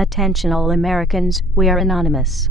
Attention all Americans, we are anonymous.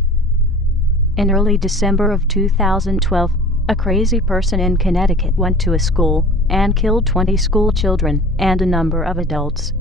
In early December of 2012, a crazy person in Connecticut went to a school and killed 20 school children and a number of adults.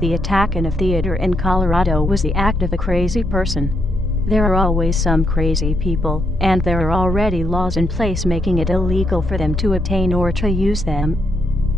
The attack in a theater in Colorado was the act of a crazy person. There are always some crazy people, and there are already laws in place making it illegal for them to obtain or to use them.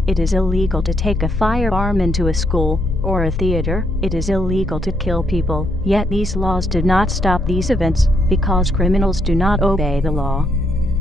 It is illegal to take a firearm into a school or a theater, it is illegal to kill people, yet these laws did not stop these events because criminals do not obey the law.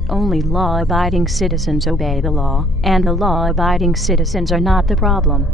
Only law abiding citizens obey the law, and the law abiding citizens are not the problem.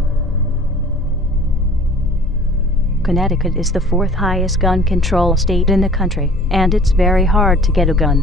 Connecticut is the fourth highest gun control state in the country, and it's very hard to get a gun.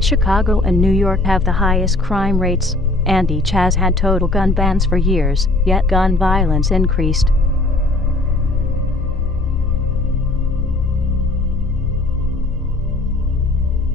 Chicago and New York have the highest crime rates, and each has had total gun bans for years, yet gun violence increased.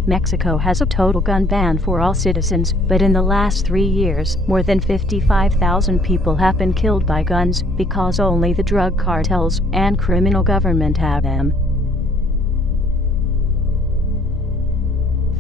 Mexico has a total gun ban for all citizens, but in the last three years, more than 55,000 people have been killed by guns because only the drug cartels and criminal government have them.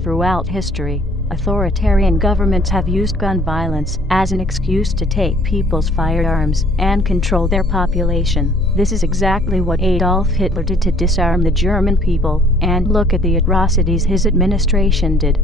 Throughout history, authoritarian governments have used gun violence as an excuse to take people's firearms and control their population. This is exactly what Adolf Hitler did to disarm the German people, and look at the atrocities his administration did.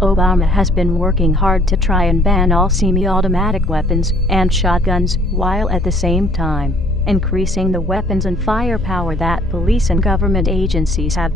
Obama has been working hard to try and ban all semi-automatic weapons and shotguns, while at the same time increasing the weapons and firepower that police and government agencies have.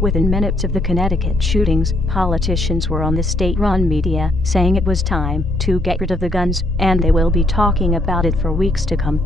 Within minutes of the Connecticut shootings, politicians were on the state run media saying it was time to get rid of the guns, and they will be talking about it for weeks to come.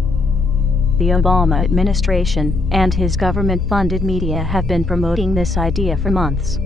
The Obama administration and his government funded media have been promoting this idea for months.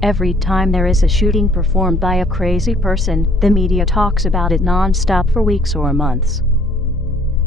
Every time there is a shooting performed by a crazy person, the media talks about it non-stop for weeks or months.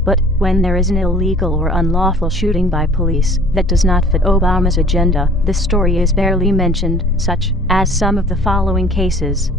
But when there is an illegal or unlawful shooting by police that does not fit Obama's agenda, the story is barely mentioned, such as some of the following cases.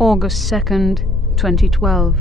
August 2, 2012.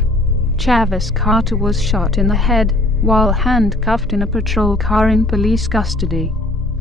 Chavis Carter was shot in the head while handcuffed in a patrol car in police custody.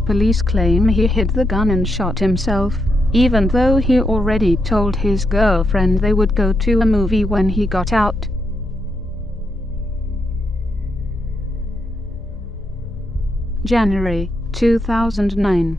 Police claim he hid the gun and shot himself, even though he already told his girlfriend they would go to a movie when he got out. January 2009.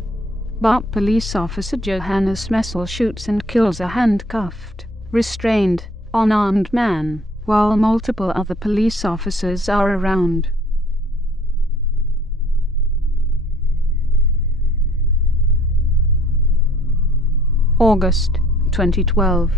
BART police officer Johannes Mehserle shoots and kills a handcuffed, restrained, unarmed man, while multiple other police officers are around. August 2012.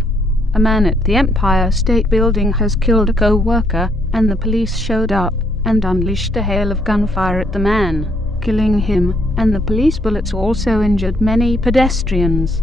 A man at the Empire State Building has killed a co-worker, and the police showed up and unleashed a hail of gunfire at the man, killing him, and the police bullets also injured many pedestrians.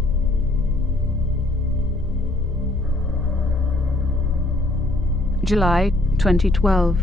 July 2012.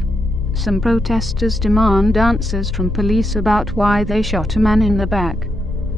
Some protesters demand answers from police about why they shot a man in the back.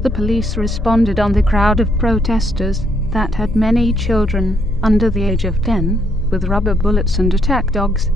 The police responded on the crowd of protesters that had many children under the age of 10 with rubber bullets and attack dogs.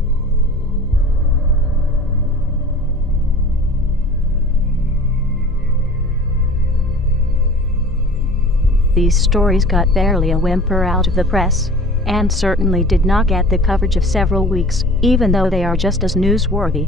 These stories got barely a whimper out of the press, and certainly did not get the coverage of several weeks, even though they are just as newsworthy.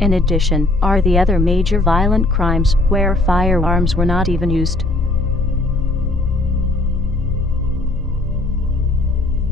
In addition, are the other major violent crimes where firearms were not even used.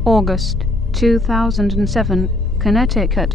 August 2007, Connecticut.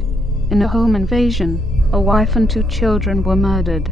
In a home invasion, a wife and two children were murdered.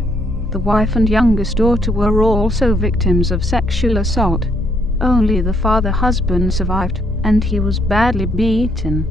The wife and youngest daughter were also victims of sexual assault. Only the father husband survived, and he was badly beaten.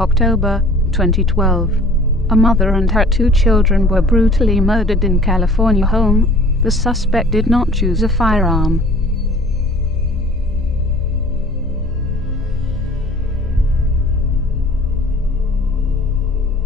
October 2012. A mother and her two children were brutally murdered in California home. The suspect did not choose a firearm.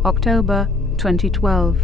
October 2012.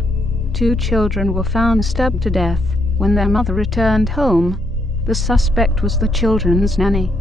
Two children were found stabbed to death when their mother returned home. The suspect was the children's nanny.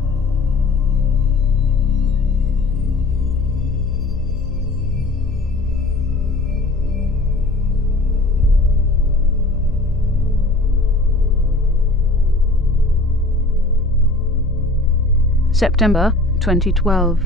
September 2012.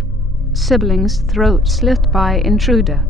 Siblings throat slit by intruder.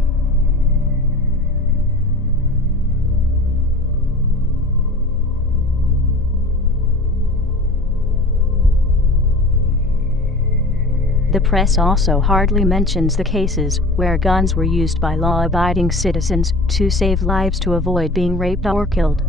The press also hardly mentions the cases where guns were used by law abiding citizens to save lives to avoid being raped or killed.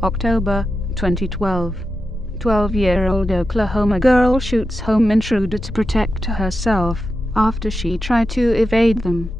October 2012. 12 year old Oklahoma girl shoots home intruder to protect herself after she tried to evade them.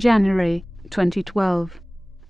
January 2012.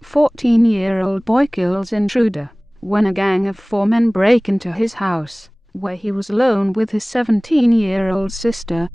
14 year old boy kills intruder when a gang of four men break into his house, where he was alone with his 17 year old sister.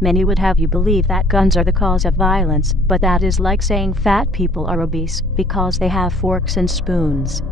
Many would have you believe that guns are the cause of violence, but that is like saying fat people are obese because they have forks and spoons.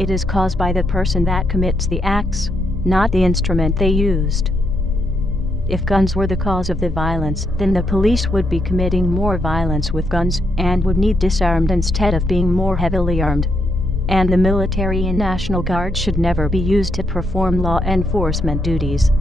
It is caused by the person that commits the acts, not the instrument they used. If guns were the cause of the violence, then the police would be committing more violence with guns and would need disarmed instead of being more heavily armed. And the military and National Guard should never be used to perform law enforcement duties.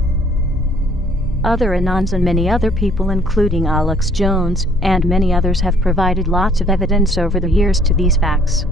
Other Anons and many other people including Alex Jones and many others have provided lots of evidence over the years to these facts.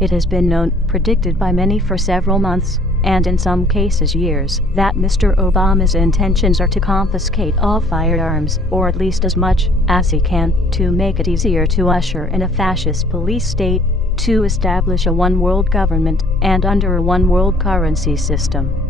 It has been known, predicted by many for several months, and in some cases years, that Mr. Obama's intentions are to confiscate all firearms, or at least as much as he can, to make it easier to usher in a fascist police state, to establish a one world government, and under a one world currency system.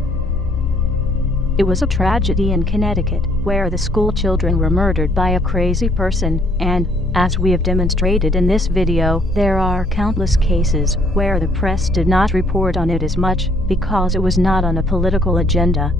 It was a tragedy in Connecticut, where the school children were murdered by a crazy person, and, as we have demonstrated in this video, there are countless cases where the press did not report on it as much because it was not on a political agenda.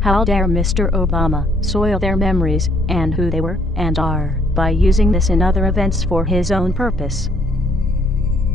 How dare Mr. Obama soil their memories and who they were and are by using this in other events for his own purpose.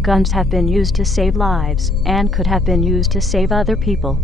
Guns have been used to save lives and could have been used to save other people.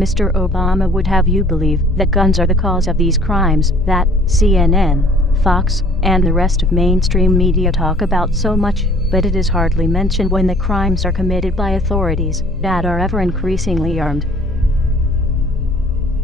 Mr. Obama would have you believe that guns are the cause of these crimes that CNN, Fox, and the rest of mainstream media talk about so much, but it is hardly mentioned when the crimes are committed by authorities that are ever increasingly armed.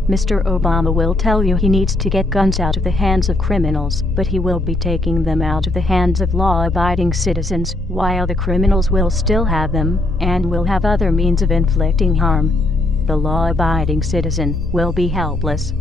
Mr. Obama will tell you he needs to get guns out of the hands of criminals, but he will be taking them out of the hands of law abiding citizens, while the criminals will still have them, and will have other means of inflicting harm the law abiding citizen will be helpless.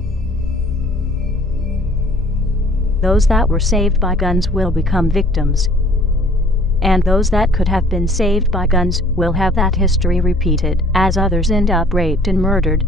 Those that were saved by guns will become victims. And those that could have been saved by guns will have that history repeated as others end up raped and murdered.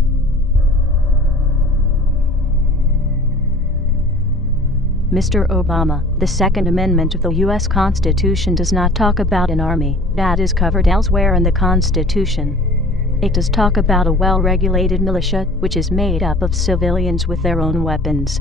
Mr. Obama, the Second Amendment of the U.S. Constitution does not talk about an army that is covered elsewhere in the Constitution. It does talk about a well regulated militia, which is made up of civilians with their own weapons.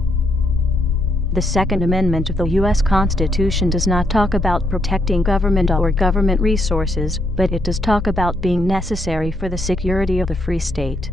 The Second Amendment of the U.S. Constitution does not talk about protecting government or government resources, but it does talk about being necessary for the security of the free state.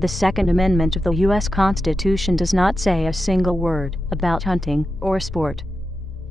The Second Amendment of the U.S. Constitution does not say a single word about hunting or sport,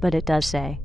but it does say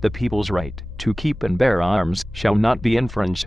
The people's right to keep and bear arms shall not be infringed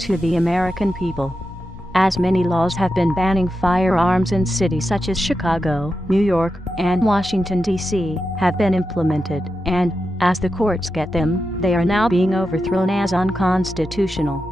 to the American people. As many laws have been banning firearms in cities such as Chicago, New York, and Washington, D.C., have been implemented, and, as the courts get them, they are now being overthrown as unconstitutional.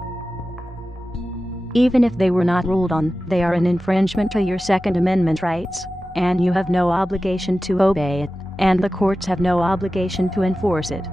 Even if they were not ruled on, they are an infringement to your Second Amendment rights, and you have no obligation to obey it, and the courts have no obligation to enforce it.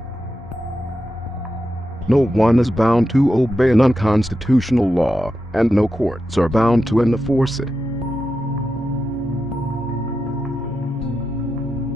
No one is bound to obey an unconstitutional law, and no courts are bound to enforce it.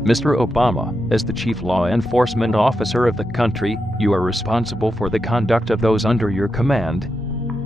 Mr. Obama, as the chief law enforcement officer of the country, you are responsible for the conduct of those under your command.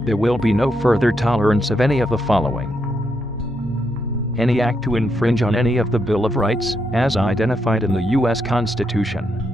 There will be no further tolerance of any of the following. Any act to infringe on any of the Bill of Rights, as identified in the U.S. Constitution.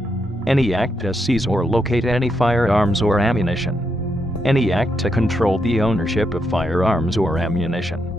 Any act to seize or locate any firearms or ammunition. Any act to control the ownership of firearms or ammunition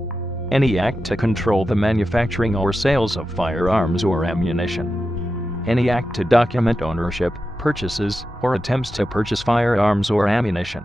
any act to control the manufacturing or sales of firearms or ammunition. Any act to document ownership, purchases, or attempts to purchase firearms or ammunition.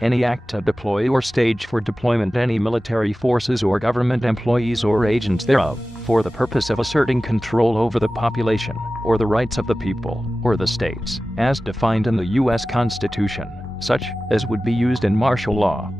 Any act to deploy or stage for deployment any military forces or government employees or agents thereof, for the purpose of asserting control over the population, or the rights of the people, or the states, as defined in the U.S. Constitution, such as would be used in martial law.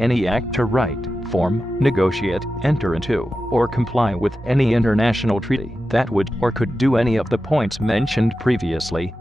Any act to write, form, negotiate, enter into, or comply with any international treaty that would or could do any of the points mentioned previously.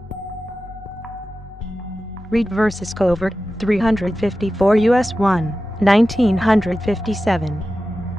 Reid versus Covert, 354 U.S. 1, 1957.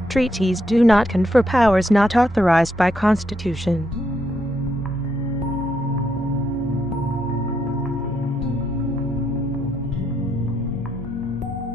Treaties do not confer powers not authorized by Constitution.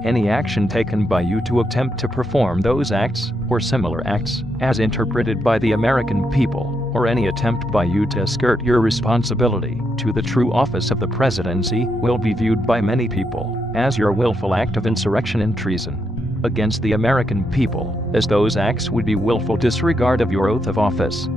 any action taken by you to attempt to perform those acts, or similar acts, as interpreted by the American people, or any attempt by you to skirt your responsibility to the true office of the presidency, will be viewed by many people as your willful act of insurrection and treason against the American people, as those acts would be willful disregard of your oath of office.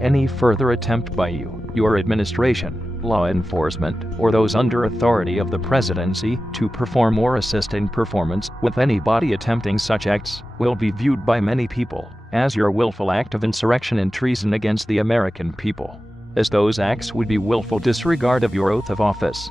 Any further attempt by you, your administration, law enforcement, or those under authority of the presidency to perform or assist in performance with any body attempting such acts will be viewed by many people as your willful act of insurrection and treason against the American people, as those acts would be willful disregard of your oath of office.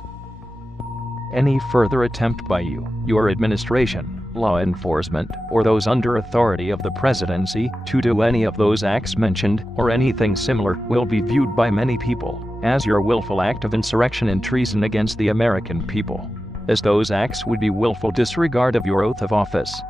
Any further attempt by you, your administration, law enforcement, or those under authority of the presidency to do any of those acts mentioned or anything similar will be viewed by many people as your willful act of insurrection and treason against the American people, as those acts would be willful disregard of your oath of office.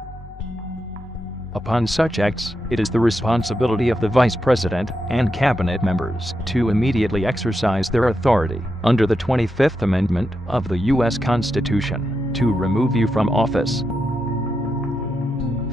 Upon such acts, it is the responsibility of the Vice President and Cabinet members to immediately exercise their authority under the 25th Amendment of the U.S. Constitution to remove you from office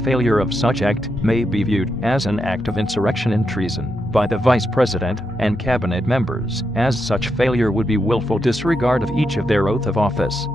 failure of such act may be viewed as an act of insurrection and treason by the Vice President and Cabinet members, as such failure would be willful disregard of each of their oath of office.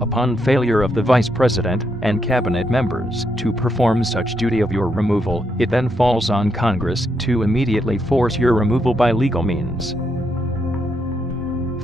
Upon failure of the Vice President and Cabinet members to perform such duty of your removal, it then falls on Congress to immediately force your removal by legal means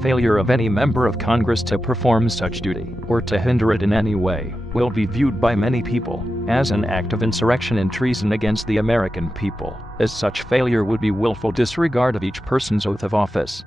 failure of any member of Congress to perform such duty, or to hinder it in any way, will be viewed by many people as an act of insurrection and treason against the American people, as such failure would be willful disregard of each person's oath of office.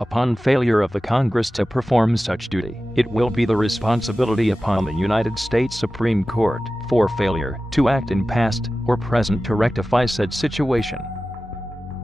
Upon failure of the Congress to perform such duty, it will be the responsibility upon the United States Supreme Court for failure to act in past or present to rectify said situation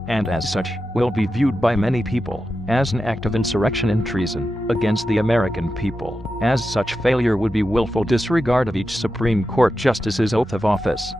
and as such, will be viewed by many people as an act of insurrection and treason against the American people. As such, failure would be willful disregard of each Supreme Court justice's oath of office.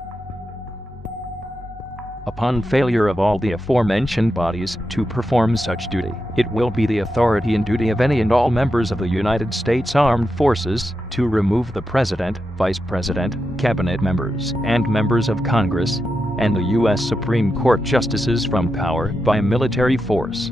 Upon failure of all the aforementioned bodies to perform such duty, it will be the authority and duty of any and all members of the United States Armed Forces to remove the President, Vice President, Cabinet members, and members of Congress and the U.S. Supreme Court justices from power by military force.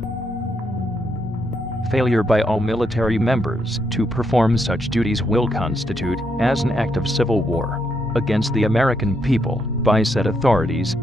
Failure by all military members to perform such duties will constitute as an act of civil war against the American people by said authorities.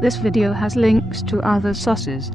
This video has links to other sources.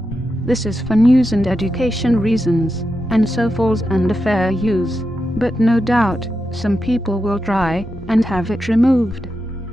This is for news and education reasons, and so falls under fair use. But no doubt, some people will try and have it removed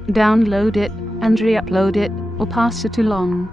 download it and re-upload it or pass it along.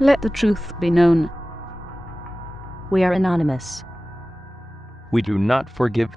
Let the truth be known. We are anonymous. We do not forgive.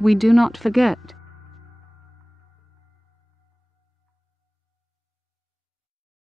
We do not forget.